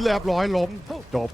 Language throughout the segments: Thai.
เรียบร้อยล้มจบ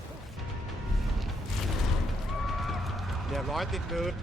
เรียบร้อยติดนืด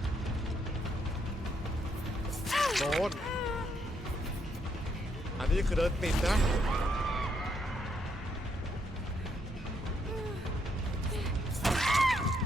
โดน อันนี้คือเดินติดนะ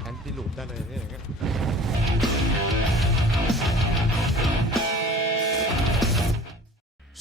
แอนติลูปได้เลยนี่ยอย่างเงี้ย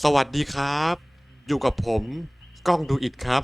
สวัสดีครับ อยู่กับผม กล้องดูอิดครับ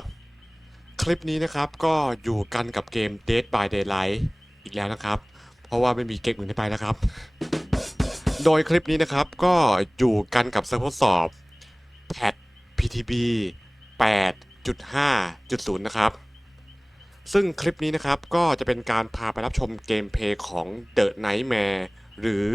คลิปนี้นะครับก็อยู่กันกับเกม Dead by Daylight อีกแล้วนะครับ เพราะว่าไม่มีเกมอื่นให้ไปแล้วครับ โดยคลิปนี้นะครับก็อยู่กันกับเซิร์ฟทดสอบแพท PTB 8.5.0 นะครับ ซึ่งคลิปนี้นะครับก็จะเป็นการพาไปรับชมเกมเพลย์ของ The Nightmare หรือ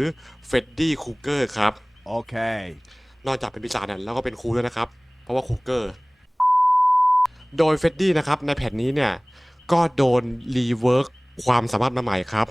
Freddy Krueger ครับ Okay. นอกจากเป็นปีศาจเนี่ยแล้วก็เป็นครูด้วยนะครับ เพราะว่าครูเกอร์ โดยเฟดดี้นะครับในแผ่นนี้เนี่ยก็โดนรีเวิร์กความสามารถมาใหม่ครับ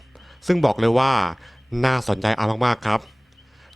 ซึ่งบอกเลยว่าน่าสนใจเอามากๆครับ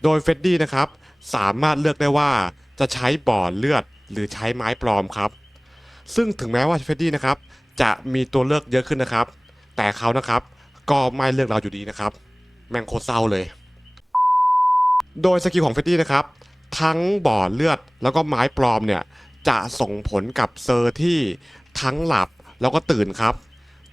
โดยเฟดดี้นะครับสามารถเลือกได้ว่าจะใช้บ่อเลือดหรือใช้ไม้ปลอมครับ ซึ่งถึงแม้ว่าเฟดดี้นะครับจะมีตัวเลือกเยอะขึ้นนะครับ แต่เขานะครับก็ไม่เลือกเราอยู่ดีนะครับ แม่งโคตรเศร้าเลย โดยสกิลของเฟดดี้นะครับ ทั้งบ่อเลือดแล้วก็ไม้ปลอมเนี่ย จะส่งผลกับเซอร์ที่ทั้งหลับแล้วก็ตื่นครับ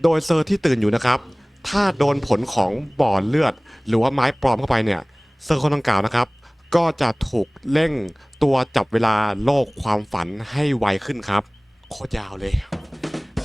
โดยเซอร์ที่ตื่นอยู่นะครับ ถ้าโดนผลของบ่อเลือด หรือว่าไม้ปลอมเข้าไปเนี่ยเซอร์คนดังกล่าวนะครับ ก็จะถูกเร่งตัวจับเวลาโลกความฝันให้ไวขึ้นครับโคตรยาวเลย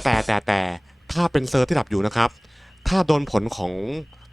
แต่แต่แต่ถ้าเป็นเซอร์ที่หลับอยู่นะครับ ถ้าโดนผลของ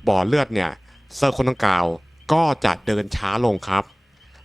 บ่อเลือดเนี่ยเซอร์คนดังกล่าวก็จะเดินช้าลงครับ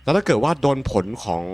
แล้วถ้าเกิดว่าโดนผลของ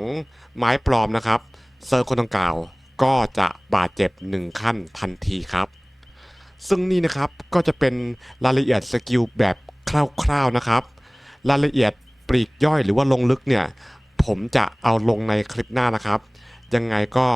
ไม้ปลอมนะครับ เซอร์คนดังกล่าวก็จะบาดเจ็บ 1 ขั้นทันทีครับ ซึ่งนี่นะครับก็จะเป็นรายละเอียดสกิลแบบคร่าวๆนะครับ รายละเอียดปลีกย่อยหรือว่าลงลึกเนี่ย ผมจะเอาลงในคลิปหน้านะครับ ยังไงก็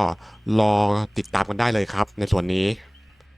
รอติดตามกันได้เลยครับ ในส่วนนี้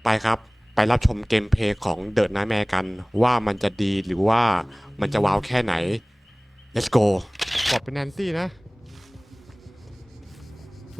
ไปครับไปรับชมเกมเพลย์ของเด e n น g h t m a r e กันว่ามันจะดีหรือว่ามันจะว้าวแค่ไหน let's go กดเป็นแนนซี่นะ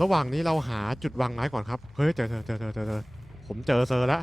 ระหว่างนี้เราหาจุดวางไม้ก่อนครับ เฮ้ยเจอเจอเจอเจอเจอผมเจอเซอร์แล้ว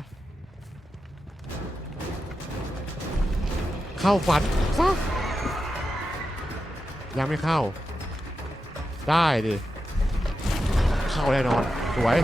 เข้าฝันซะยังไม่เข้า ได้ดิ เข้าแน่นอน สวย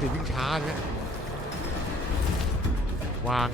ติดวิ่งช้าเนี่ย วาง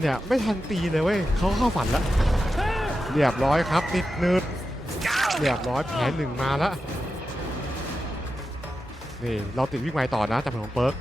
เนี่ยไม่ทันตีเลยเว้ยเขาเข้าฝันแล้วเรียบร้อยครับติดนืดเรียบร้อยแผลหนึ่งมาแล้วนี่เราติดวิ่งไวต่อนะจากผลของเปิร์ก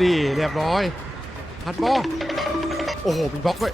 ดีเรียบร้อยทันบอโอ้โหมีบล็อกด้วย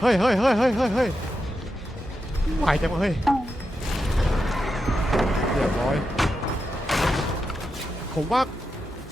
เฮ้ยเฮ้ยเฮ้ยเฮ้ยเฮ้ยเฮ้ยไหวจังเฮ้ยเรียบร้อย ผมว่า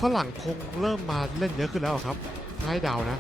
ฝรั่งคงเริ่มมาเล่นเยอะขึ้นแล้วครับให้เดาวนะ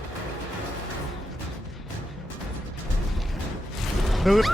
นืด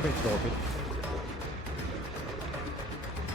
ไม่โดนไม่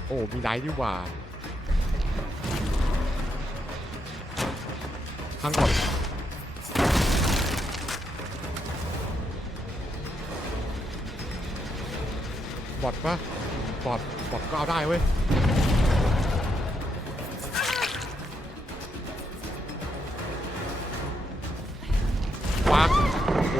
โอ้ มีไลท์ดีกว่าข้างก่อนบอดปะบอดบอดก็เอาได้เว้ย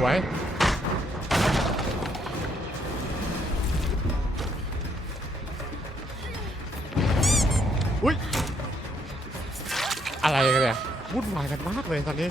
วยอุ้ยอะไรกันเนี่ยวุ่นวายกันมากเลยตอนนี้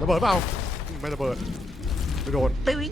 ระเบิดเปล่าไม่ระเบิดไม่โดน Boing. ว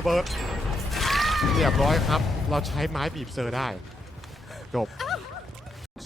ระเบิดเรียบร้อยครับ เราใช้ไม้บีบเซอร์ได้ จบ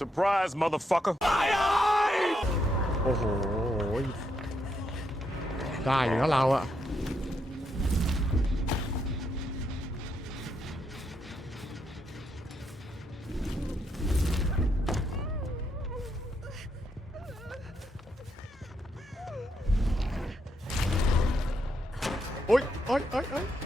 Surprise, motherfucker. โอ้โห ได้อยู่แล้วเราอะ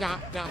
อย่าอย่า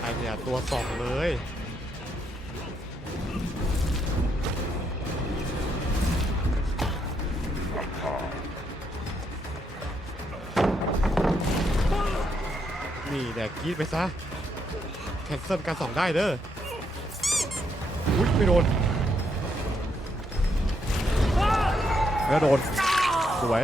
ไอเนี่ยตัวสองเลย กกรีดไปซะแคนเซิลการส่องได้เด้ออุ้ยไม่โดนแล้วโดน สวย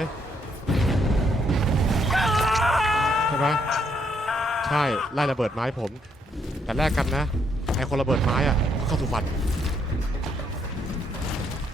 ใช่ไหมใช่ไล่ระเบิดไม้ผม แต่แรกกันนะไอคนระเบิดไม้อะเข้าสู่ฟัน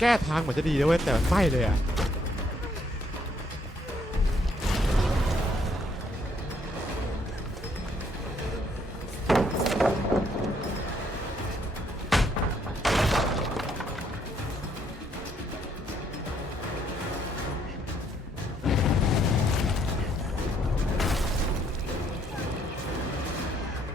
แก้ทางเหมือนจะดีนะเว้ยแต่ไม่เลยอะ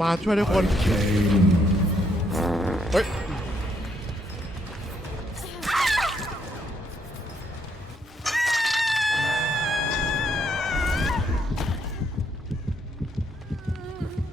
มาช่วยด้วยคน เฮ้ย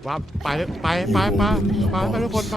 ว่าไปไปไปไปไปไปทุกคนไป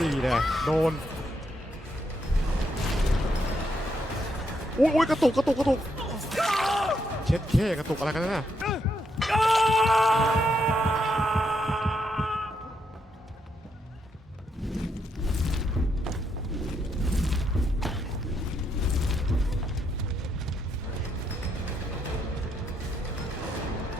นี่เลยโดนอุ้ยอุ้ยกระตุกกระตุกกระตุกเช็ดเข้กระตุกอะไรกันนะ ดื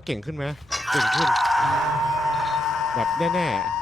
ว่าเก่งขึ้นไหมเก่งขึ้น แบบแน่ๆ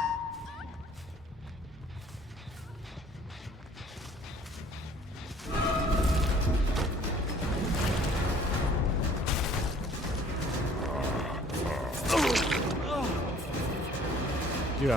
เหยื่อ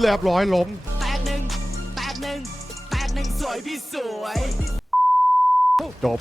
เรียบร้อยล้ม จบ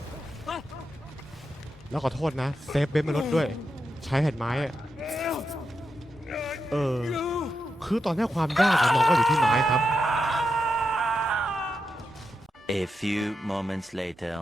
แล้วขอโทษนะ เซฟเบนมนุษย์ด้วย ใช้แผ่นไม้อะเออ คือตอนนี้ความยากอะมองว่าอยู่ที่ไม้ครับ A few moments later.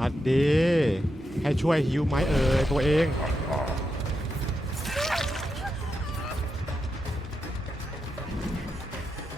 อันดีให้ช่วยฮิวไม้เอ่ยตัวเอง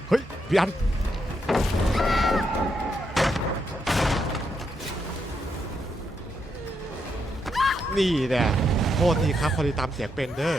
เฮ้ยพี่อัน นี่แหละโทษทีครับพอดีตามเสียงเป็นเด้อ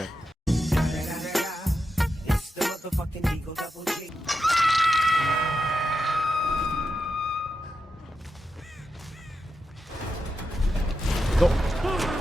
โด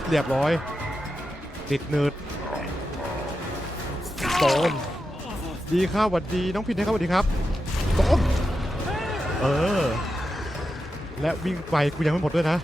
เรียบร้อย ติดเนิร์ดโดนดีครับหวัดดีน้องพินนะครับสวัสดีครับโดนเออ และวิ่งไปกูยังไม่หมดด้วยนะ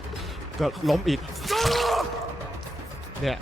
ก็ล้มอีก เนี่ย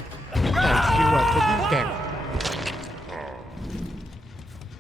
แต่คิวอะจะยิ่งแก่ง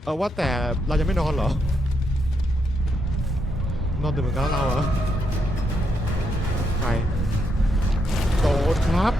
เออว่าแต่เรายังไม่นอนเหรอ นอนดึกเหมือนกันเราเหรอใครโดนครับ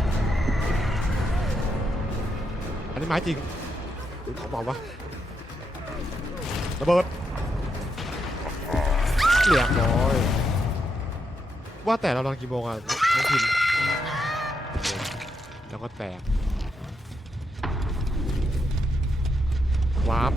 อันนี้ไม้จริงเขาบอกว่าระเบิดเรียบร้อย ว่าแต่เราลองกี่โมงอะน้องพิมพ์ แล้วก็แตกวาร์ป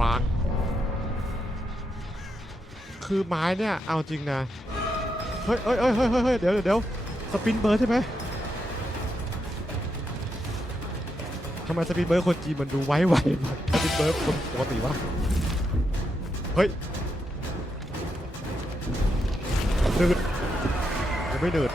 วาง คือไม้เนี่ย เอาจริงนะ เฮ้ยเฮ้ยเฮ้ยเฮ้ยเฮ้ยเดี๋ยวเดี๋ยวเดี๋ยวสปินเบิร์ดใช่ไหมทำไมสปีดเบิร์ดคนจีนมันดูไว้ไวสปีดเบิร์ดคนปกติวะ เฮ้ย ไม่หนืด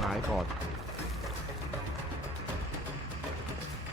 ไม้ก่อน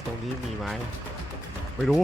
ตรงนี้มีไหมไม่รู้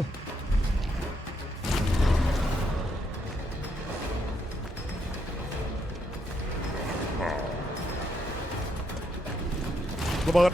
ระเบิด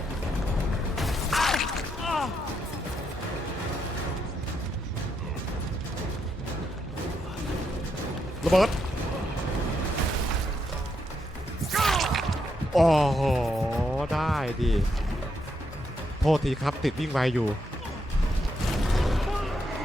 ทีครับติดวิ่งไวอยู่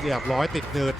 เรียบร้อยติดเนิด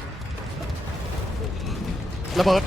ระเบิด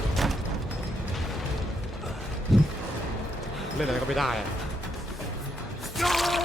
เล่นอะไรก็ไม่ได้อะ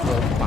ลงไป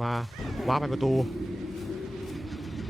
มาว้าไปประตู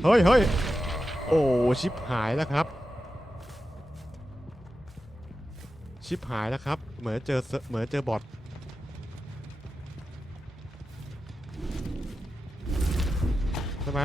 เฮ้ยเฮ้ยโอ้ ชิปหายแล้วครับ ชิปหายแล้วครับ เหมือนเจอเหมือนเจอบอทใช่ไหม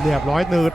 เรียบร้อยนืด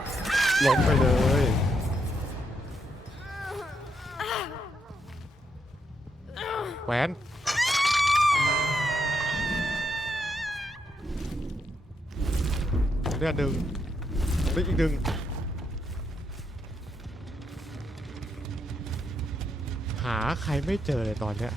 ล้มไปเลย แหวน เนี่ยหนึ่งนี่อีกหนึ่งหาใครไม่เจอเลยตอนเนี้ย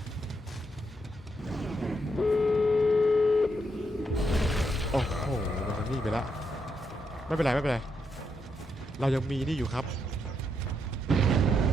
โอ้โหมันนี่ไปแล้วไม่เป็นไรไม่เป็นไร เรายังมีนี่อยู่ครับ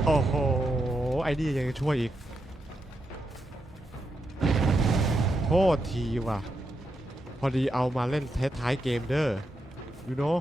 โอ้โห ไอ้นี่ยังช่วยอีกโทษทีว่ะ พอดีเอามาเล่นเทสท้ายเกมเด้อ you know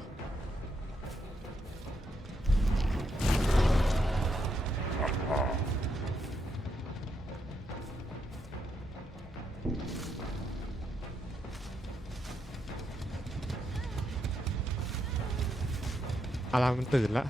อารันมันตื่นแล้ว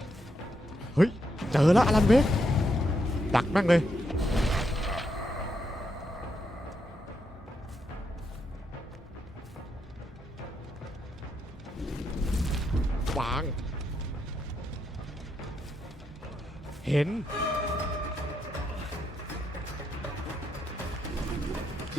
เฮ้ย เจอแล้วอารันเวกดักแม่งเลย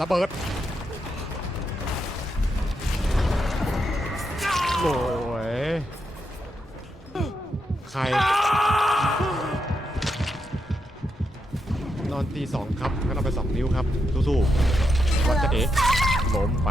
ระเบิด โอ้ย ใคร นอนตีสองครับงั้นเอาไปสองนิ้วครับ สู้ๆวัดจะเอ๊ะล้มไป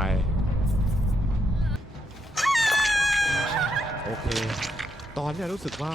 โอเค ตอนเนี้ยรู้สึกว่า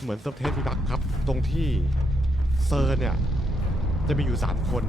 เหมือนเซิร์ฟเทสมีบักครับ ตรงที่เซอร์เนี่ย จะมีอยู่ 3 คน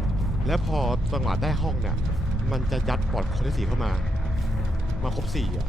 และพอจังหวะได้ห้องเนี่ย มันจะยัดบอดคนที่สี่เข้ามา มาครบสี่อะ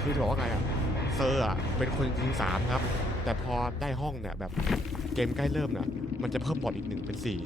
คือจะบอกว่าไงอะ เซอร์อะ เป็นคนยิงสามครับ แต่พอได้ห้องเนี่ยแบบเกมใกล้เริ่มเนี่ยมันจะเพิ่มบอดอีกหนึ่งเป็นสี่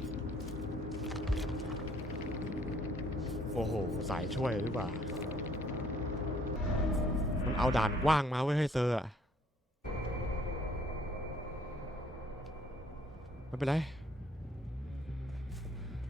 โอ้โห สายช่วยหรือเปล่า มันเอาด่านว้างมาไว้ให้เซอร์อะ ไม่เป็นไร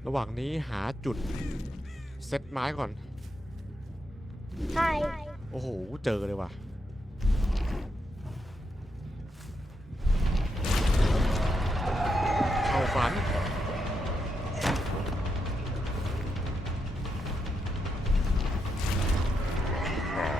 ระหว่างนี้หาจุดเซตไม้ก่อน Hi. โอ้โห เจอเลยว่ะ เข้าฝัน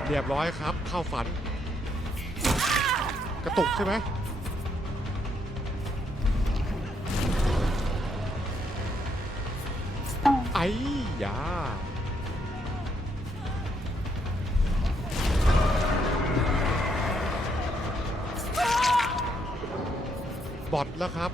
เรียบร้อยครับ เข้าฝัน กระตุกใช่ไหม อ้ยาบอทแล้วครับ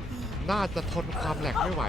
น่าจะทนความแหลกไม่ไหว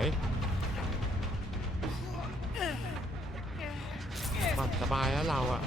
ปัดสบายแล้วเราอะ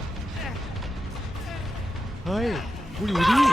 เฮ้ย กูอยู่นี่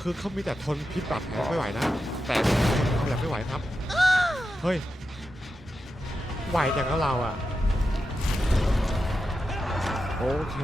คือเขามีแต่ทนพิษบาดแผลไม่ไหวนะ แต่ทนความแหลกไม่ไหวครับ เฮ้ยไหวจังแล้วเราอะ โอเค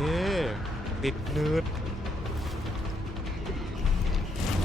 ติดนืด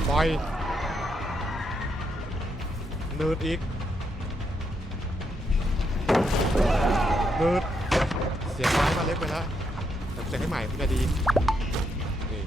ปล่อยนืดอีกนืดเสียงไม้มาเล็กไปแล้วแต่เสียงให้ใหม่มันจะดีนี่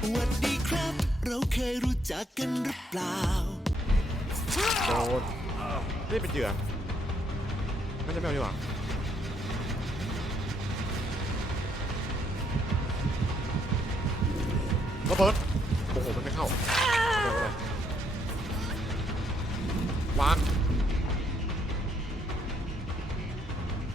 สวัสดีครับ เราเคยรู้จักกันหรือเปล่าโดน นี่เป็นเหยื่อไม่ใช่แมวดีกว่าระเบิดโอ้โห มันไม่เข้าระเบิดเลยวาง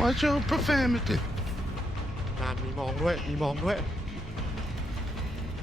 Watch your profanity. นานมีมองด้วย มีมองด้วย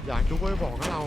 อยากดูไว้บอกนะเรา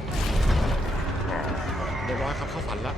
เดี๋ยวร้อยครับเข้าฝันละ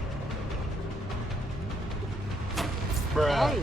Bruh. โอ้ย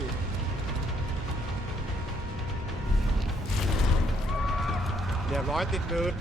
เรียบร้อยติดนืด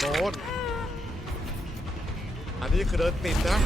โดนอันนี้คือเดินติดนะ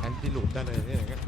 แอนติลูปได้เลยเนี่ยอย่างเงี้ย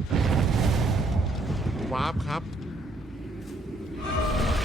วาร์ปครับ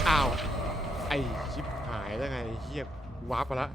อ้าว ไอชิปหายได้วไงเฮียวาร์ปไปละ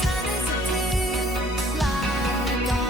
เธอได้สักทีลาก่อ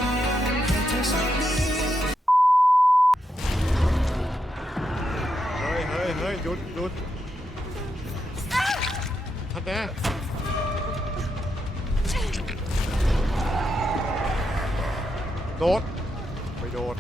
นให้เธอโชคดีเฮ้ยเฮ้ยเฮ้ยหยุดหยุดทันแน่โดดไม่โดด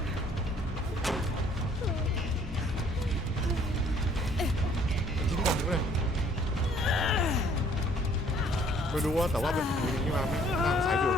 ไม่รู้ว่าแต่ว่ามันมีอย่างนี้มาไม่น่าสงสัยอยู่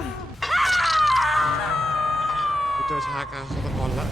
กูเจอชากลารสตะกรแล้ว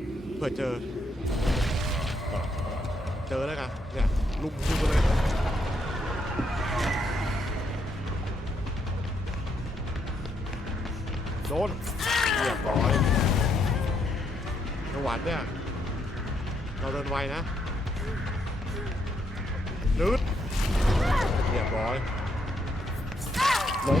เรียบร้อยล้ม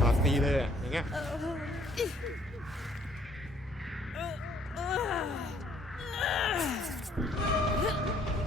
การันตีเลยอะอย่างเงี้ย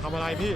ทำอะไรพี่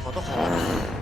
ขอต้องขอ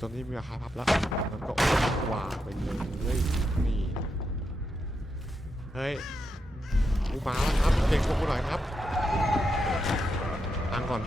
ตอนนี้มีราคาพับแล้วมันก็วางไปเลยนี่เฮ้ยกูมาแล้วครับเก่งพวกกูหน่อยครับอังก่อน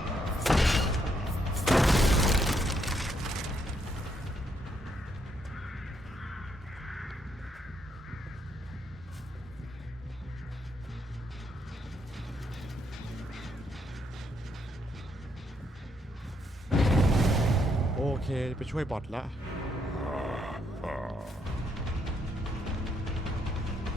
ไปช่วยบอทละ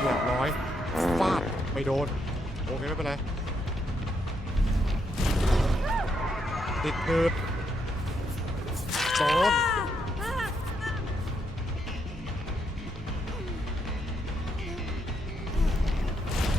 เรียบร้อยฟาดไม่โดน โอเค ไม่เป็นไร ติดเกิดโดน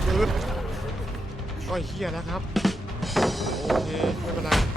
เกิดก็เฮียนะครับ โอเค ไม่เป็นไร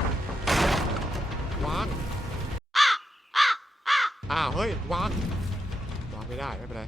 ฮ้ยวางวางไม่ได้ไม่เป็นไร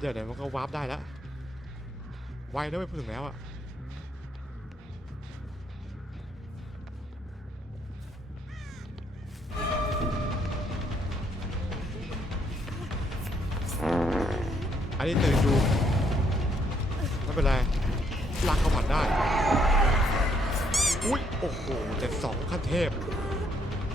เดี๋ยวเดี๋ยวมันก็วาร์ปได้แล้ว ไวแล้วไม่พูดถึงแล้วอะอันนี้ตื่น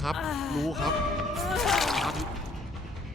ครับ รู้ครับครับ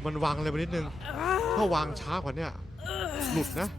มันวางเลยไปนิดนึง ถ้าวางช้ากว่าเนี้ยหลุดนะ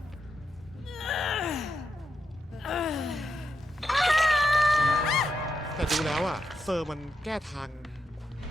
แต่ดูแล้วอะเซอร์มันแก้ทาง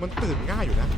มันตื่นง่ายอยู่นะ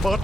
เบิร์ด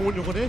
มีอิมมูนอยู่คนนี้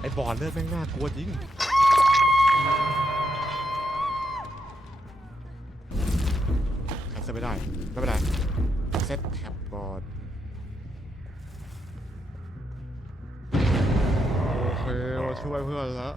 ไอ้บอลเลือดแม่งน่ากลัวจริงแคนเซิลไม่ได้ ไม่เป็นไรเซตแท็บบอลโอเคมาช่วยเพื่อนแล้ว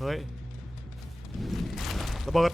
เฮ้ยระเบิด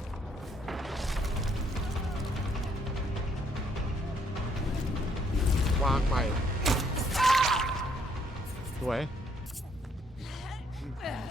วางไปสวย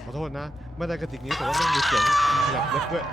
ขอโทษนะ ไม่ได้กระติกนี้แต่ว่ามันมีเสียงขยับเล็กด้วย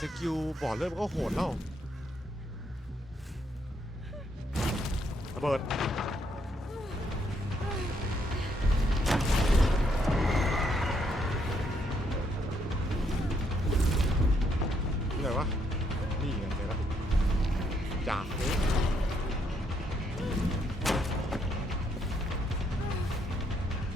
สกิลบอดเลือดมันก็โหดแล้วระเบิด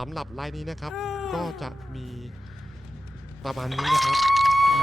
สำหรับไลน์นี้นะครับ ก็จะมีประมาณนี้นะครับ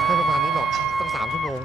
ไม่ประมาณนี้หรอกตั้งสามชั่วโมง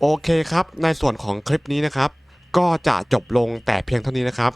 โอเคครับ ในส่วนของคลิปนี้นะครับ ก็จะจบลงแต่เพียงเท่านี้นะครับ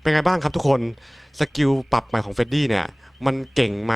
เป็นไงบ้างครับทุกคนสกิลปรับใหม่ของเฟดดี้เนี่ย มันเก่งไหม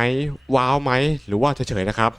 ว้าวไหมหรือว่าเฉยๆนะครับ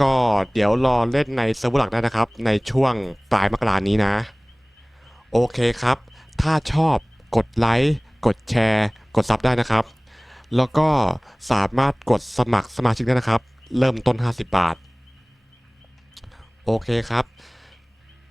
ก็เดี๋ยวรอเล่นในเซิร์ฟเวอร์หลักได้นะครับ ในช่วงปลายมกรานี้นะ โอเคครับ ถ้าชอบกดไลค์กดแชร์ กดซับได้นะครับ แล้วก็สามารถกดสมัครสมาชิกได้นะครับ เริ่มต้น 50 บาท โอเคครับ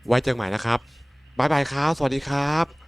ไว้เจอกันใหม่นะครับ บ๊ายบายครับ สวัสดีครับ